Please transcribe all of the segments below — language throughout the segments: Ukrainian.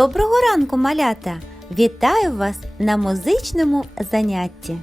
Доброго ранку, малята! Вітаю вас на музичному занятті.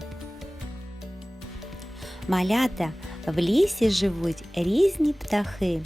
Малята в лісі живуть різні птахи,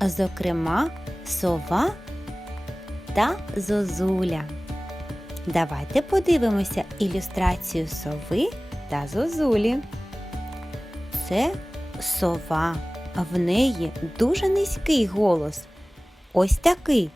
зокрема сова та зозуля. Давайте подивимося ілюстрацію сови та зозулі. Це сова. В неї дуже низький голос. Ось такий.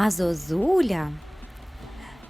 А зозуля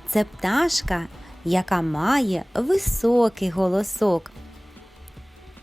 це пташка, яка має високий голосок.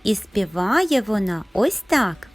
І співає вона ось так.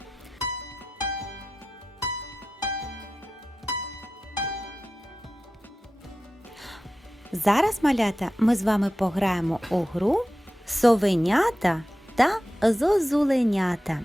Зараз, малята, ми з вами пограємо у гру совенята та зозуленята.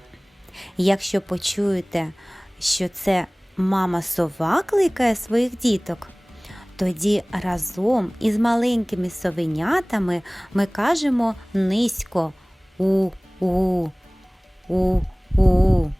Якщо почуєте, що це мама сова кликає своїх діток, тоді разом із маленькими совенятами ми кажемо низько у-у, у-у.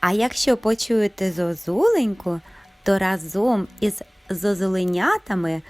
А якщо почуєте зозуленьку, то разом із зозуленятами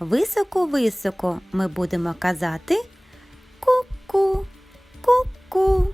високо-високо ми будемо казати ку-ку, ку-ку.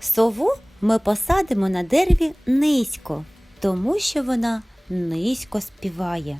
Сову ми посадимо на дереві низько, тому що вона низько співає.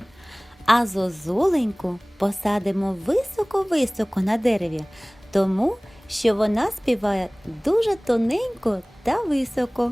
А зозуленьку посадимо високо-високо на дереві, тому що вона співає дуже тоненько та високо.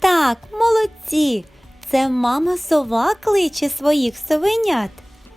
Так, молодці! Це мама сова кличе своїх совенят.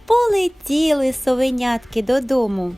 Полетіли совенятки додому.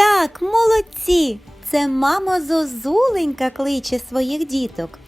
Так, молодці! Це мама зозуленька кличе своїх діток.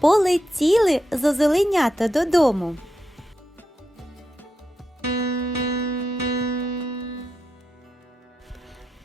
Полетіли зозуленята додому.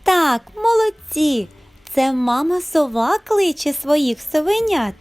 Так, молодці! Це мама сова кличе своїх совенят.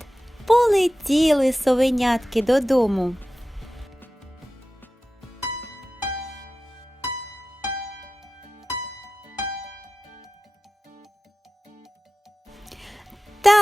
Полетіли совенятки додому.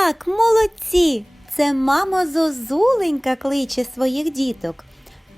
Так, молодці! Це мама зозуленька кличе своїх діток.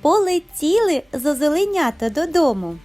Полетіли зозеленята додому.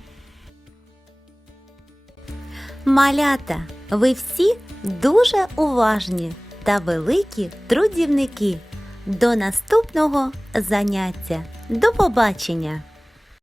Малята, ви всі дуже уважні та великі трудівники. До наступного заняття. До побачення!